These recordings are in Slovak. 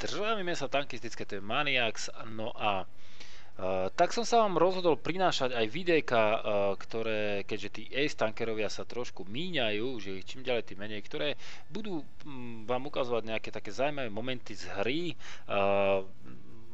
Zdravíme sa tankistické, to je Maniax. No a Uh, tak som sa vám rozhodol prinášať aj videjka, uh, ktoré, keďže tí ace tankerovia sa trošku míňajú, že ich čím ďalej tým menej, ktoré budú um, vám ukazovať nejaké také zaujímavé momenty z hry, uh,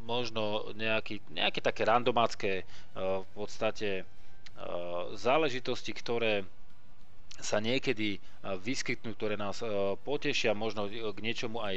možno nejaký, nejaké také randomácké v podstate záležitosti, ktoré sa niekedy vyskytnú, ktoré nás potešia, možno k niečomu aj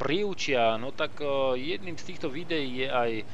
priučia, no tak uh, jedným z týchto videí je aj uh,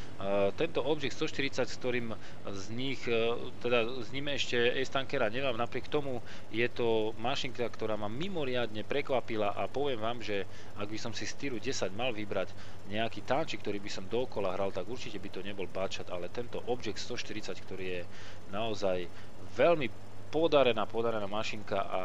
tento Object 140, s ktorým z nich, uh, teda s ním ešte Ace Tankera nemám, napriek tomu je to mašinka, ktorá ma mimoriadne prekvapila a poviem vám, že ak by som si z týru 10 mal vybrať nejaký tančik, ktorý by som dookola hral, tak určite by to nebol Batchat, ale tento Object 140, ktorý je naozaj veľmi podarená, podarená mašinka a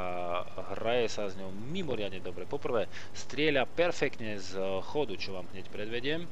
hraje sa s ňou mimoriadne dobre. Poprvé, strieľa perfektne z chodu, čo vám hneď predvediem.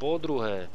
Po druhé, e,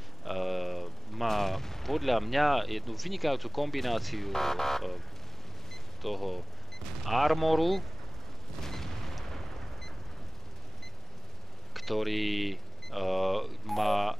má podľa mňa jednu vynikajúcu kombináciu e, toho armoru, ktorý e, má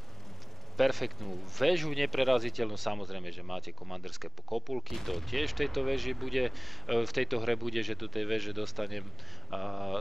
perfektnú väžu nepreraziteľnú, samozrejme, že máte komanderské kopulky, to tiež v tejto veži bude, e, v tejto hre bude, že do tej veže dostanem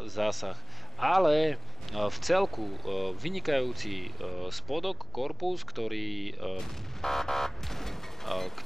zásah. Ale e, v celku e, vynikajúci spodok, korpus, ktorý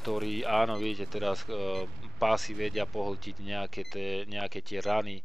ktorý, áno, vidíte teraz pásy vedia pohltiť nejaké, te, nejaké tie rany,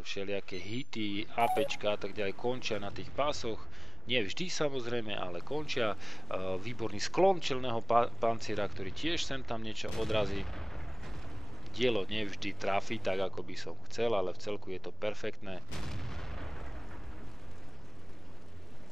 všelijaké hity, apečka a tak ďalej končia na tých pásoch nie vždy samozrejme, ale končia. E, výborný sklon čelného panciera, ktorý tiež sem tam niečo odrazí. Dielo nevždy trafí tak, ako by som chcel, ale v celku je to perfektné.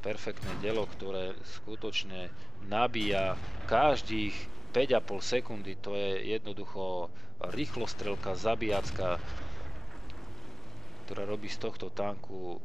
Perfektné dielo, ktoré skutočne nabíja každých 5,5 sekundy. To je jednoducho rýchlostrelka, zabíjacka, ktorá robí z tohto tanku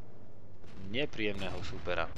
nepríjemného supera.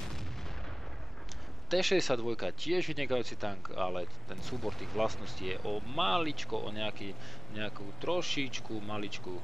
T-62 tiež vynikajúci tank, ale ten súbor tých vlastností je o maličko, o nejaký, nejakú trošičku maličku uh,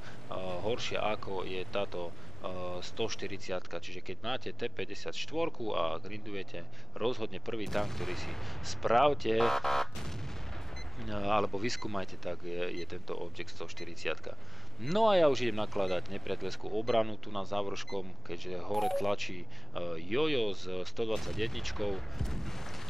horšia ako je táto uh, 140 čiže keď máte T-54 a grindujete rozhodne prvý tank, ktorý si spravte alebo vyskúmajte, tak je, je tento Object 140. No a ja už idem nakladať nepriateľskú obranu tu na závrškom, keďže hore tlačí uh, Jojo s 121.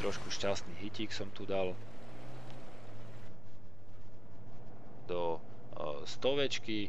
Trošku šťastný hitík som tu dal do uh, stovečky.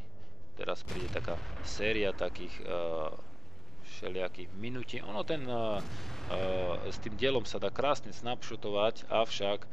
Teraz príde taká séria takých uh, všelijakých minutí. Ono ten s tým dielom sa dá krásne snapshotovať, avšak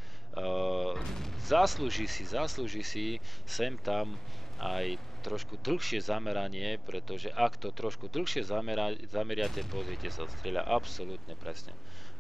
zaslúži si, zaslúži si sem tam aj trošku dlhšie zameranie, pretože ak to trošku dlhšie zamera, zameriate, pozrite sa, strieľa absolútne presne.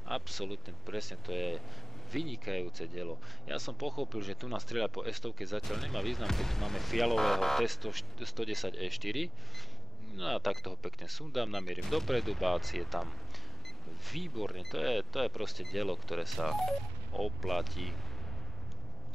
Absolútne presne, to je vynikajúce dielo. Ja som pochopil, že tu na strieľa po S-stovke zatiaľ nemá význam, keď tu máme fialového T-110 E4. No a tak toho pekne sundám, namierim dopredu, bác je tam výborne. To je, to je proste dielo, ktoré sa oplatí.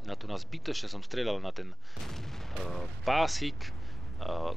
Na tu nás zbytočne som strieľal na ten pásik, eh,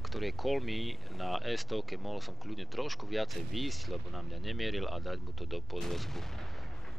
ktorý je kolmý na E100, mohol som kľudne trošku viacej výjsť, lebo na mňa nemieril a dať mu to do podvozku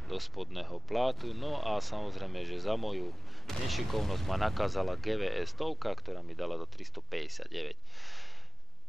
do spodného plátu. No a samozrejme, že za moju nešikovnosť ma nakázala GVS 100, ktorá mi dala za 359.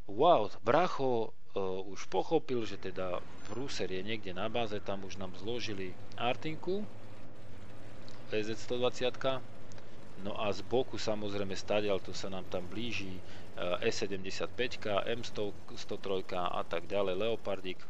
Wow, bracho uh, už pochopil, že teda Bruser je niekde na báze, tam už nám zložili Artinku, VZ120, No a z boku samozrejme stadiaľ to sa nám tam blíži E75, M103 a tak ďalej, Leopardík.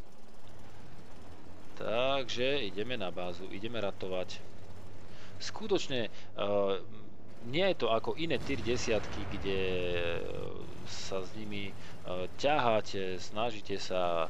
Takže ideme na bázu, ideme ratovať. Skutočne e, nie je to ako iné tier desiatky, kde sa s nimi e, ťaháte, snažíte sa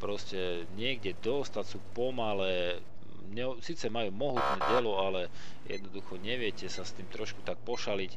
proste niekde dostať, sú pomalé, ne, síce majú mohutné dielo, ale jednoducho neviete sa s tým trošku tak pošaliť.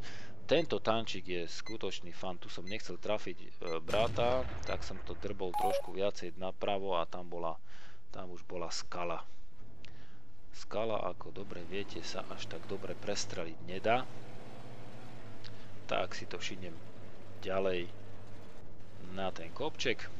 Tento tančík je skutočný fan, tu som nechcel trafiť e, brata, tak som to drbol trošku viacej napravo a tam bola, tam už bola skala. Skala, ako dobre viete, sa až tak dobre prestreliť nedá. Tak si to všidnem ďalej na ten kopček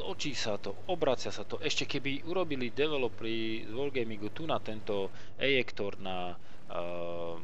točí sa to, obracia sa to. Ešte keby urobili developeri z Wargamingu tu na tento ejektor na, uh,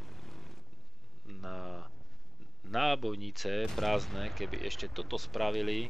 na nábojnice prázdne, keby ešte toto spravili,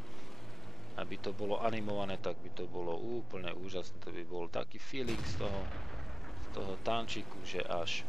aby to bolo animované, tak by to bolo úplne úžasné. To by bol taký feeling z toho, z toho tančiku, že až...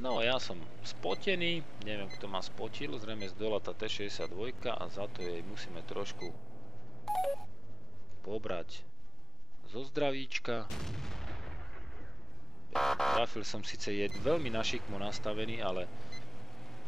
No ja som spotený, neviem kto ma spotil, zrejme z dola tá T62 a za to jej musíme trošku pobrať zo zdravíčka. Trafil som síce je veľmi našikmo nastavený, ale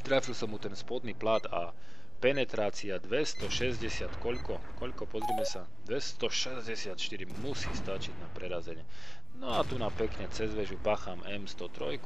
trafil som mu ten spodný plat a penetrácia 260, koľko? Koľko? Pozrime sa. 264 musí stačiť na prerazenie. No a tu na pekne cez väžu bachám M103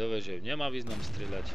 do veže nemá význam strieľať.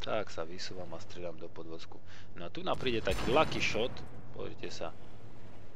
Tak sa vysúvam a strieľam do podvozku. No a tu nám príde taký lucky shot. Pozrite sa.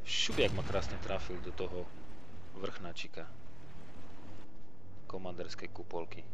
Šup, jak ma krásne trafil do toho vrchnačika. Komanderskej kupolky.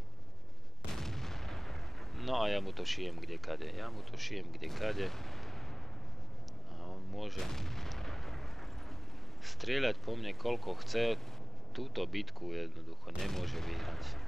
No a ja mu to šijem kde kade. Ja mu to šijem kde kade. A on môže strieľať po mne koľko chce. Túto bitku jednoducho nemôže vyhrať.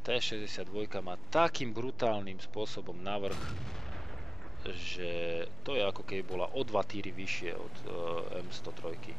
T62 má takým brutálnym spôsobom navrh, že to je ako keby bola o dva týry vyššie od uh, M103.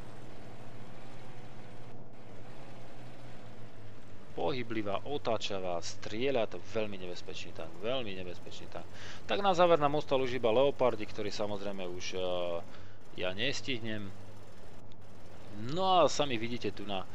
Pohyblivá, otáčavá, strieľa, to veľmi nebezpečný tank, veľmi nebezpečný tank. Tak na záver nám ostal už iba Leopardi, ktorý samozrejme už uh, ja nestihnem. No a sami vidíte tu na,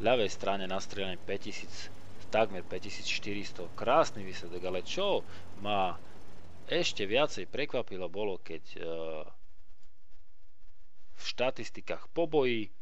ľavej strane nastrelené 5000 takmer 5400. Krásny výsledok, ale čo ma ešte viacej prekvapilo bolo, keď uh, v štatistikách pobojí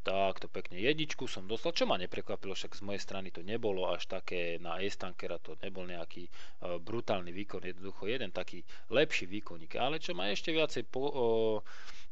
takto pekne jedničku som dostal, čo ma neprekvapilo, však z mojej strany to nebolo až také na Estankera, to nebol nejaký uh, brutálny výkon, jednoducho jeden taký lepší výkonník, ale čo ma ešte viacej po, uh,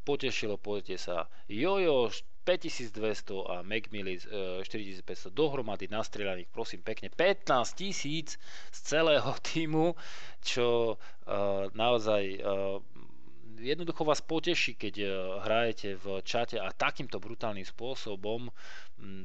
potešilo, pozrite sa, Jojo 5200 a Macmillan 4500 dohromady nastrieľaných, prosím pekne, 15 tisíc z celého týmu, čo uh, naozaj uh, jednoducho vás poteší, keď hrajete v čate a takýmto brutálnym spôsobom um,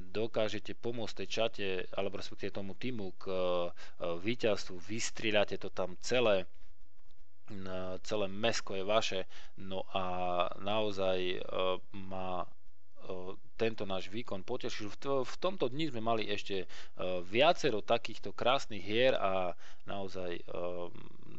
dokážete pomôcť tej čate, alebo respektíve tomu týmu k víťazstvu, vystrieľate to tam celé, celé mesko je vaše, no a naozaj má tento náš výkon potešil. V, tomto dni sme mali ešte viacero takýchto krásnych hier a naozaj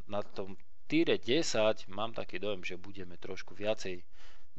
na tom týre 10 mám taký dojem, že budeme trošku viacej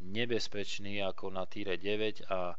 nebezpeční ako na týre 9 a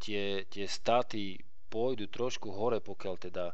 tie, tie staty pôjdu trošku hore, pokiaľ teda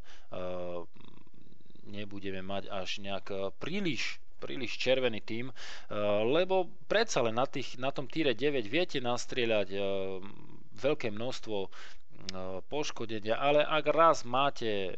nebudeme mať až nejak príliš príliš červený tým, eh, lebo predsa len na, tých, na tom týre 9 viete nastrieľať eh, veľké množstvo eh, poškodenia, ale ak raz máte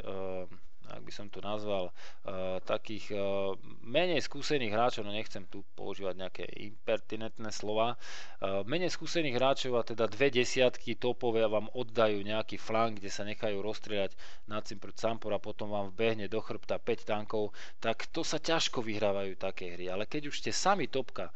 ak by som to nazval, uh, takých uh, menej skúsených hráčov, no nechcem tu používať nejaké impertinentné slova, uh, menej skúsených hráčov a teda dve desiatky topové vám oddajú nejaký flank, kde sa nechajú rozstrieľať na Cimpr Sampor a potom vám vbehne do chrbta 5 tankov, tak to sa ťažko vyhrávajú také hry. Ale keď už ste sami topka,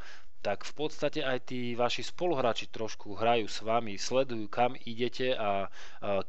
tak v podstate aj tí vaši spoluhráči trošku hrajú s vami, sledujú kam idete a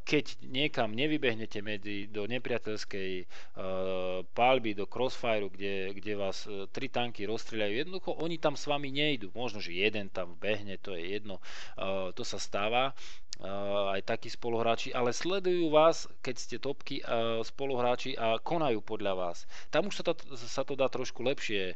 keď niekam nevybehnete medzi, do nepriateľskej uh, palby, do crossfire, kde, kde vás uh, tri tanky rozstrieľajú, jednoducho oni tam s vami nejdu. Možno, že jeden tam behne, to je jedno, uh, to sa stáva. Aj takí spoluhráči, ale sledujú vás, keď ste topky uh, spoluhráči a konajú podľa vás. Tam už sa to, sa to dá trošku lepšie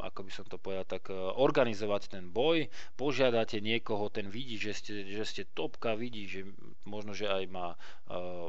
ako by som to povedal, tak e, organizovať ten boj, požiadate niekoho, ten vidí, že ste, že ste topka, vidí, že možno, že aj má uh,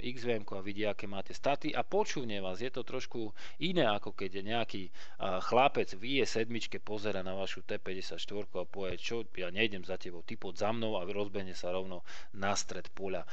e, XVM a vidí, aké máte staty a počúvne vás. Je to trošku iné, ako keď nejaký uh, chlapec v IE7 pozera na vašu T54 a povie, čo, ja nejdem za tebou, ty pod za mnou a rozbehne sa rovno na stred poľa.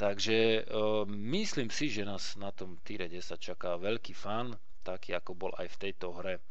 Takže uh, myslím si, že nás na tom týre 10 čaká veľký fan, taký ako bol aj v tejto hre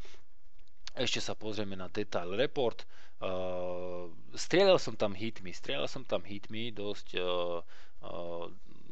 ešte sa pozrieme na detail report. Uh, strieľal som tam hitmi, strieľal som tam hitmi dosť uh, uh,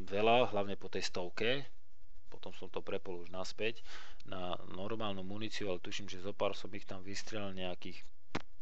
veľa, hlavne po tej stovke. potom som to prepol už naspäť na normálnu muníciu, ale tuším, že zo pár som ich tam vystrelil nejakých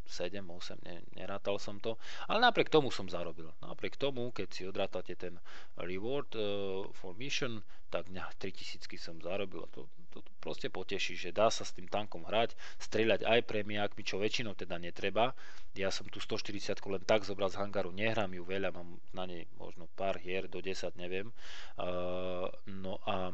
7, 8, ne, nerátal som to, ale napriek tomu som zarobil. Napriek tomu, keď si odrátate ten reward uh, for mission, tak 3000 som zarobil a to, to, proste poteší, že dá sa s tým tankom hrať, strieľať aj premiákmi, čo väčšinou teda netreba. Ja som tu 140 len tak zobral z hangaru, nehrám ju veľa, mám na nej možno pár hier, do 10 neviem. Uh, no a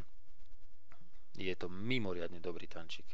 je to mimoriadne dobrý tančík.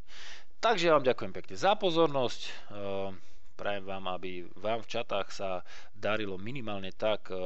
Takže vám ďakujem pekne za pozornosť. Uh, Prajem vám, aby vám v čatách sa darilo minimálne tak e,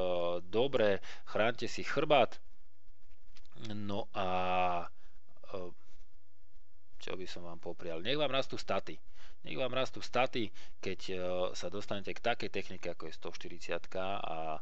dobre. Chránte si chrbát. No a e, čo by som vám poprial? Nech vám rastú staty. Nech vám rastú staty, keď e, sa dostanete k takej technike, ako je 140 a e,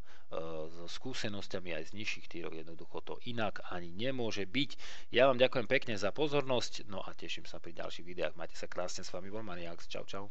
so skúsenosťami aj z nižších tírov. Jednoducho to inak ani nemôže byť. Ja vám ďakujem pekne za pozornosť, no a teším sa pri ďalších videách. Majte sa krásne, s vami bol Maniax. Čau, čau.